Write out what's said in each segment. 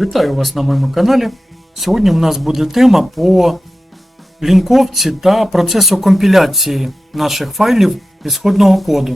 Вітаю вас на моєму каналі. Сьогодні в нас буде тема по лінковці та процесу компіляції наших файлів ісходного коду.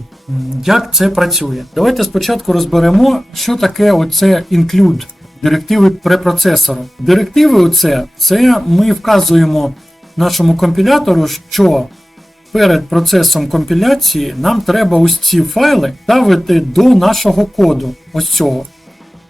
Як це працює? Давайте спочатку розберемо, що таке оце include директиви препроцесору. Директиви оце, це ми вказуємо нашому компілятору, що перед процесом компіляції нам треба ось ці файли ставити до нашого коду. Ось цього.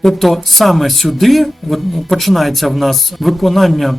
Тобто саме сюди ну, починається в нас виконання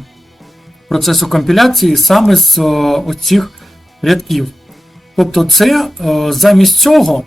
процесу компіляції саме з е, оцих рядків. Тобто, це е, замість цього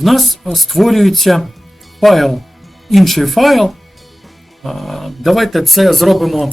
в нас створюється файл, інший файл. Е, Давайте це зробимо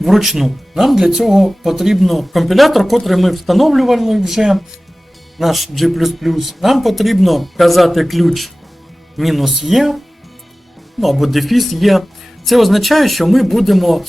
вручну. Нам для цього потрібно компілятор, котрий ми встановлювали вже, наш G. Нам потрібно вказати ключ мінус є ну або дефіс є. Це означає, що ми будемо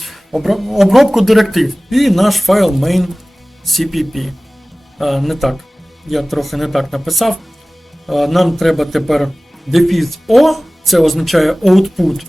обробку директив і наш файл main cpp. Не так. Я трохи не так написав. Нам треба тепер дефіс O, це означає output.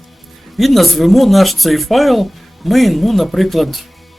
І назвемо наш цей файл main, ну, наприклад,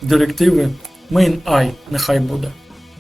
директиви main.i, нехай буде.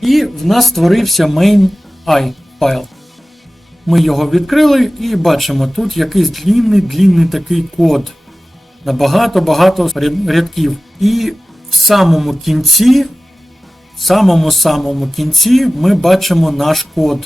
І в нас створився main.i файл. Ми його відкрили і бачимо тут якийсь длінний, длінний такий код на багато-багато рядків. І в самому кінці, в самому самому кінці ми бачимо наш код.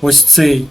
Ось цей.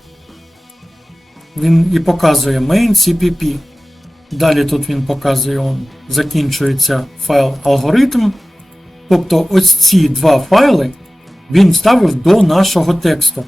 Він і показує main CPP. Далі тут він показує, он, закінчується файл алгоритм. Тобто ось ці два файли він вставив до нашого тексту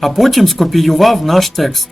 а потім скопіював наш текст.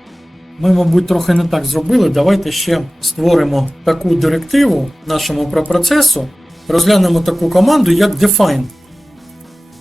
Ми, мабуть, трохи не так зробили. Давайте ще створимо таку директиву нашому препроцесу, розглянемо таку команду, як define.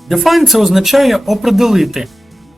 Define це означає определити.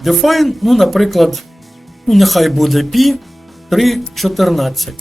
Define, ну, наприклад, ну, нехай буде P 3.14.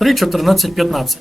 3.14.15.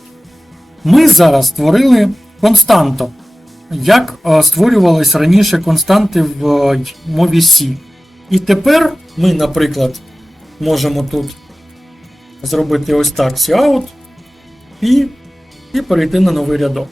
Ми зараз створили константу. Як е, створювались раніше константи в е, мові C. І тепер ми, наприклад, можемо тут зробити ось так cout і, і перейти на новий рядок.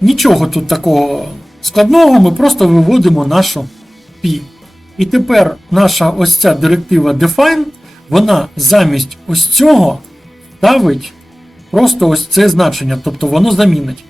Нічого тут такого складного, ми просто виводимо нашу P. І тепер наша ось ця директива define, вона замість ось цього ставить просто ось це значення, тобто воно замінить.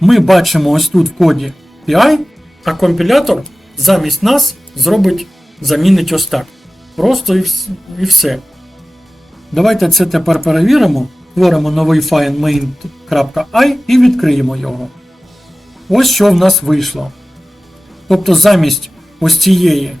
Ми бачимо ось тут в коді PI, а компілятор замість нас зробить замінить ось так. Просто і, все. Давайте це тепер перевіримо. Створимо новий файл main.i і відкриємо його. Ось що в нас вийшло. Тобто замість ось цієї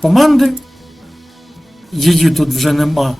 команди, її тут вже нема,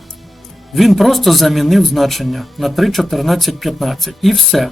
він просто замінив значення на 3.14.15 і все.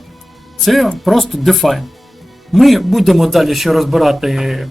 Це просто define. Ми будемо далі ще розбирати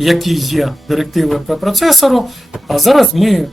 які є директиви по процесору. А зараз ми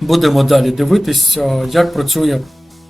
будемо далі дивитись, як працює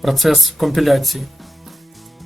процес компіляції.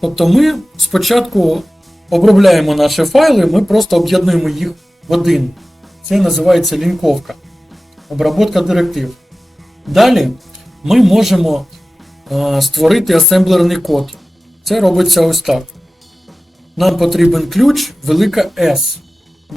Тобто ми спочатку обробляємо наші файли, ми просто об'єднуємо їх в один. Це називається лінковка. Обработка директив. Далі ми можемо е, створити асемблерний код. Це робиться ось так. Нам потрібен ключ велика S.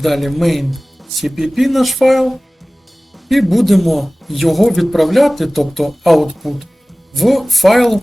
Далі main cpp наш файл. І будемо його відправляти, тобто output, в файл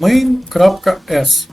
main.s.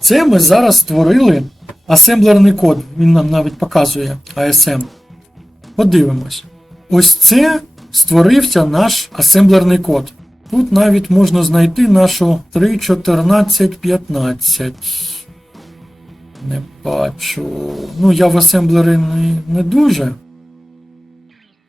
Це ми зараз створили асемблерний код. Він нам навіть показує ASM. Подивимось. Ось це створився наш асемблерний код. Тут навіть можна знайти нашу 3.14.15. Не бачу. Ну, я в асемблері не, не дуже.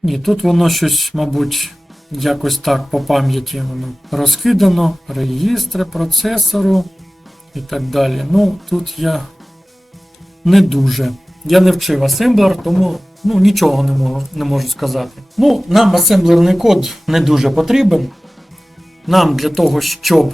Ні, тут воно щось, мабуть, якось так по пам'яті воно розкидано. Реєстри процесору і так далі. Ну, тут я не дуже. Я не вчив асемблер, тому ну, нічого не можу, не можу сказати. Ну, нам асемблерний код не дуже потрібен. Нам для того, щоб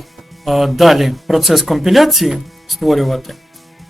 е, далі процес компіляції створювати,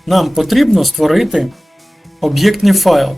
нам потрібно створити об'єктний файл.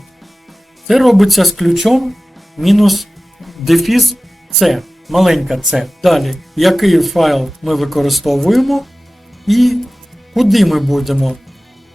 Це робиться з ключом мінус дефіс C. маленька С. Далі, який файл ми використовуємо і куди ми будемо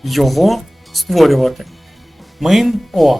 його створювати. Main O.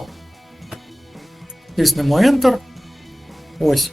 Тиснемо Enter. Ось.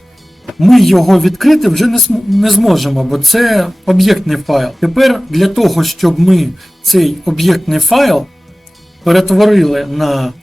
Ми його відкрити вже не, не зможемо, бо це об'єктний файл. Тепер для того, щоб ми цей об'єктний файл перетворили на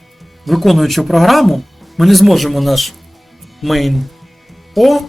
виконуючу програму, ми не зможемо наш main O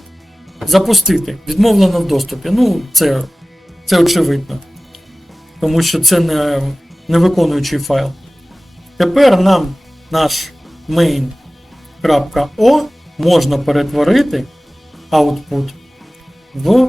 запустити. Відмовлено в доступі. Ну, це, це очевидно. Тому що це не, не виконуючий файл. Тепер нам наш main.o можна перетворити output в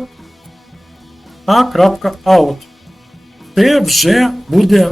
a.out. Це вже буде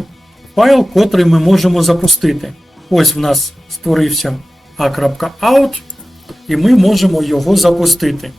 файл, котрий ми можемо запустити. Ось в нас створився a.out, і ми можемо його запустити.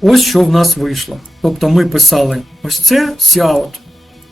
Ось що в нас вийшло. Тобто ми писали ось це cout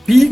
p.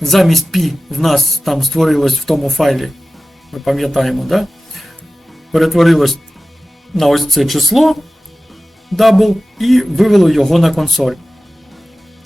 Замість p в нас там створилось в тому файлі, ми пам'ятаємо, да? перетворилось на ось це число double і вивело його на консоль.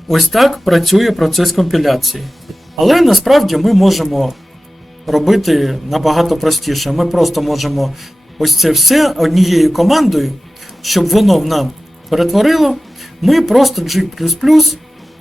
Ось так працює процес компіляції. Але насправді ми можемо робити набагато простіше. Ми просто можемо ось це все однією командою, щоб воно в нам перетворило. Ми просто G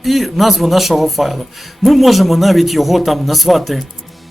і назву нашого файлу. Ми можемо навіть його там назвати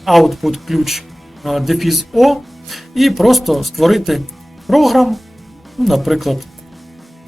output ключ е, дефіз O і просто створити програм, ну, наприклад,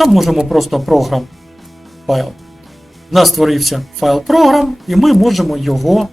там можемо просто програм файл. У нас створився файл програм, і ми можемо його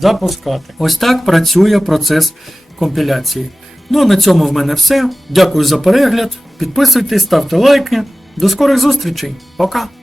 запускати. Ось так працює процес компіляції. Ну а на цьому в мене все. Дякую за перегляд. Підписуйтесь, ставте лайки. До скорих зустрічей. Пока!